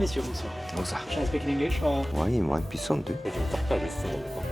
Messieurs, bonsoir. 오사 Shall I speak in English or? 와인이 많이 비싼데? 요즘 싹다 비싼 겁니까?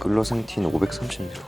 글러생티는 530유로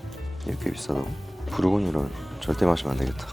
이렇게 비싸다고? 부르고니는 절대 마시면 안 되겠다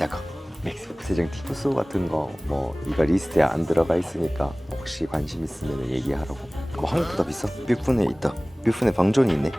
약간 멕시코 세정티 후소 같은 거 뭐 이거 리스트에 안 들어가 있으니까 혹시 관심 있으면 얘기하라고 뭐 한국보다 비싸? 뷰푼에 있다 뷰푼에 방전이 있네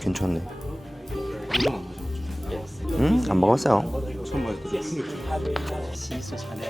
괜찮네 응? 안 먹었어요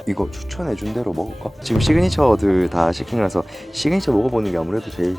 이거 추천해 준 대로 먹을까? 지금 시그니처들 다 시키면서 시그니처 먹어보는 게 아무래도 제일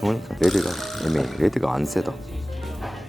좋으니까. 레드가 애매해. 레드가 안 세다.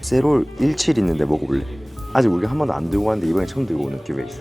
세롤 17 있는데 먹어볼래? 아직 우리가 한 번도 안 들고 왔는데 이번에 처음 들고 오는 기회가 있어.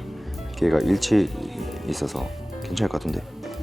걔가 17 있어서 괜찮을 것 같은데.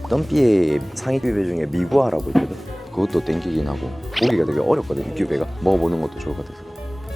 덤비의 상위 큐베 중에 미구아라고 있거든. 그것도 땡기긴 하고. 보기가 되게 어렵거든 이 큐베가. 먹어보는 것도 좋을 것 같아서.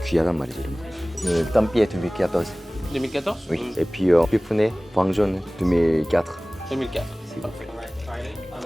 귀하단 말이지 이런 거. 네, 덤비의 둠비키아토 2014 Oui, et puis euh, Pifoné, Wangzhou 2004. 2004.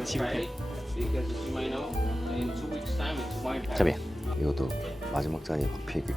S'il vous plaît. Because as you may know, in two weeks' time it's wine 잠깐 이것도 마지막 잔이 확 피게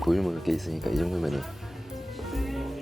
고일물 게 있으니까 이 정도면은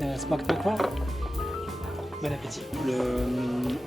Euh, smoke de quoi Bon appétit. Le.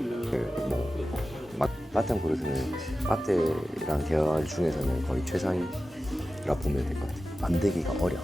le... 그뭐 마땅 그릇은 마테랑 대화 중에서는 거의 최상위라 보면 될 것 같아 만들기가 어려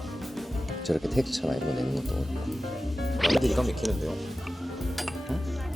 저렇게 텍스처나 이런 거 내는 것도 어렵고 만들기가 맥히는데요.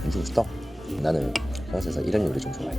엄청 좋다 나는 프랑스에서 이런 요리 좀 좋아해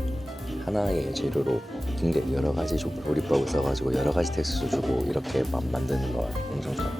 하나의 재료로 굉장히 여러 가지 조리법을 써가지고 여러 가지 텍스처 주고 이렇게 막 만드는 거 엄청 좋아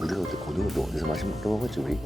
우리가 그때 고등어도 어디서 마시 먹었지 우리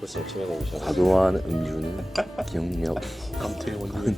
오셔서 과도한 음주는 기억력 감퇴 원리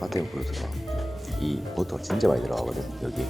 파테인 프로트가 이 버터가 진짜 많이 들어가거든 여기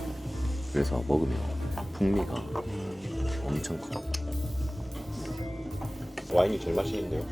그래서 먹으면 풍미가 엄청 커. 와인이 제일 맛있는데요.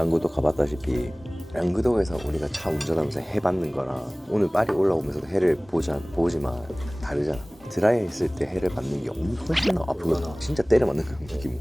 양구도 가봤다시피 양구도에서 우리가 차 운전하면서 해 받는 거랑 오늘 파리 올라오면서도 해를 보자, 보지만 다르잖아. 드라이 했을 때 해를 받는 게 엄청 아프거든. 진짜 때려 맞는 그런 느낌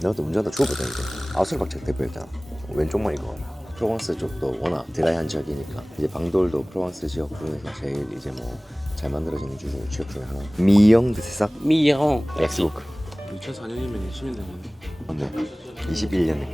나도 운전하다 이제. 아수르박책 대표였잖아. 왼쪽만 이거. 프로방스 쪽도 워낙 드라이한 지역이니까. 이제 방돌도 프로방스 지역 중에서 제일 이제 뭐 잘 만들어지는 주 중- 지역 중에 하나. 미영 드세삭 Miran. 엑스부크 2004년이면 20년 되면 맞네 21년에.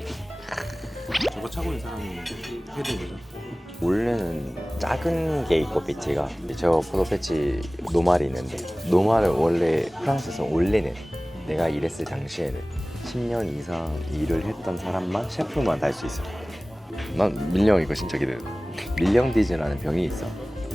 저거 차고 있는 사람이 되는 거죠. 원래는 작은 게 있고 배치가. 저 포도 배치 노말이 있는데 노말을 원래 프랑스에서 원래는 내가 일했을 당시에는 10년 이상 일을 했던 사람만 셰프만 달 수 있어. 난 밀령 이거 진짜 기대돼. 밀령 디즈라는 병이 있어.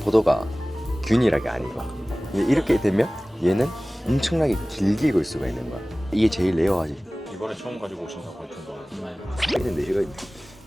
포도가 균일하게 안 익어 이렇게 되면 얘는 엄청나게 길게 익을 수가 있는 거야. 이게 제일 레어하지. 이번에 처음 가지고 오신다고 했던데 스페인 4시가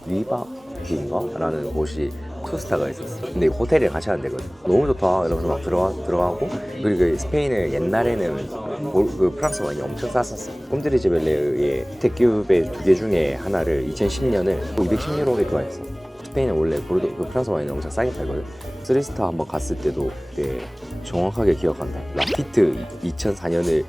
위바인가? 라는 곳이 투스타가 있었어. 근데 호텔에 같이 하는 데거든. 너무 좋다. 이러면서 막 들어가, 들어가고. 그리고 그 스페인은 옛날에는 볼- 그 프랑스 와인이 엄청 쌌었어. 꼼드리즈벨레의 택큐베 두 개 중에 하나를 2010년을 210유로에 구했어 스페인은 원래 보르도 그 프랑스 와인을 엄청 싸게 팔거든. 쓰리스타 한번 갔을 때도 그때 정확하게 기억한다. 라피트 2004년을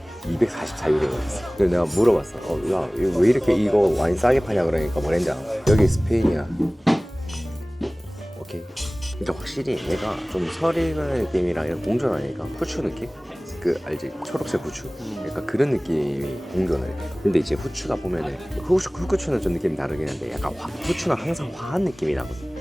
244유로였어. 그래서 내가 물어봤어. 어, 야 이거 왜 이렇게 이거 와인 싸게 파냐 그러니까 알아? 여기 스페인이야. 오케이. 진짜 확실히 얘가 좀 설익은 느낌이랑 이런 공존하니까 후추 느낌? 그 알지? 초록색 후추. 약간 그런 느낌이 공존을 해. 근데 이제 후추가 보면은 후추, 후추는 좀 느낌이 다르긴 한데 약간 화, 후추는 항상 화한 느낌이 나거든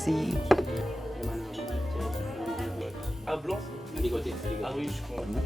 섹시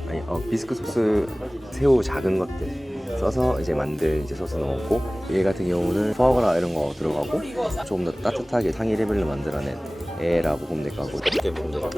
아니 어 비스크 소스 새우 작은 것들 써서 이제 만들 이제 소스 넣었고 얘 같은 경우는 포아그라 이런 거 들어가고 좀더 따뜻하게 상위 레벨로 만들어낸 될것 같고 먹는 거?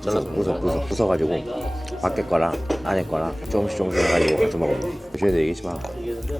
잘라서 부숴 부숴 부숴가지고 밖에 거랑 안에 거랑 조금씩 조금씩 해가지고 같이 먹으면 돼 전에도 얘기했지만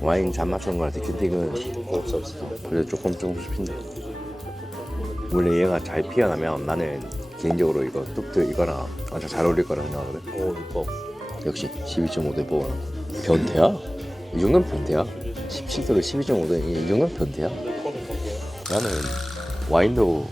와인 잔 맞추는 거랑 디큐틱은 없어 없어. 그래도 조금 조금씩 핀다 원래 얘가 잘 피어나면 나는 개인적으로 이거 뚝트 이거랑 완전 잘 어울릴 거라 생각하거든 오 이뻐. 역시 12.5대 뽑아 변태야? 이 정도면 변태야? 17도를 12.5대 이 정도면 변태야? 나는 와인도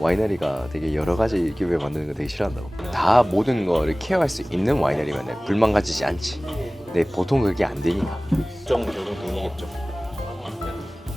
와이너리가 되게 여러 가지 기업에 만드는 거 되게 싫어한다고. 다 모든 거를 케어할 수 있는 와이너리면 불만 가지지 않지. 근데 보통 그게 안 되니까. 특정 적용 등이겠죠.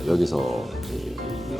여기서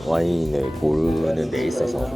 와인을 고르는 데 있어서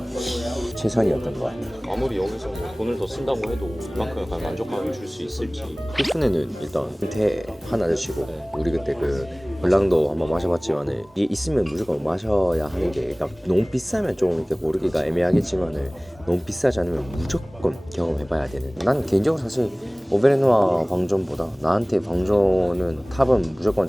최선이었던 것 같아요. 아무리 여기서 뭐 돈을 더 쓴다고 해도 이만큼 약간 만족감을 줄 수 있을지. 피프네는 일단 태 하나 드시고 우리 그때 그 블랑도 한번 마셔봤지만은 이게 있으면 무조건 마셔야 하는 게 그러니까 너무 비싸면 좀 이렇게 고르기가 애매하겠지만은 너무 비싸지 않으면 무조건 경험해봐야 되는. 난 개인적으로 사실 오베르노아 방존보다 나한테 방존은 탑은 무조건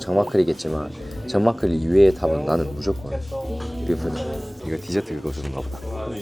장마클이겠지만 장마클 이외의 탑은 나는 무조건 피프네 이거 디저트 그거 주는가 보다.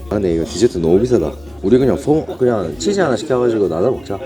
아 근데 이거 디저트 너무 비싸다. 우리 그냥 포 그냥 치즈 하나 시켜가지고 나눠 먹자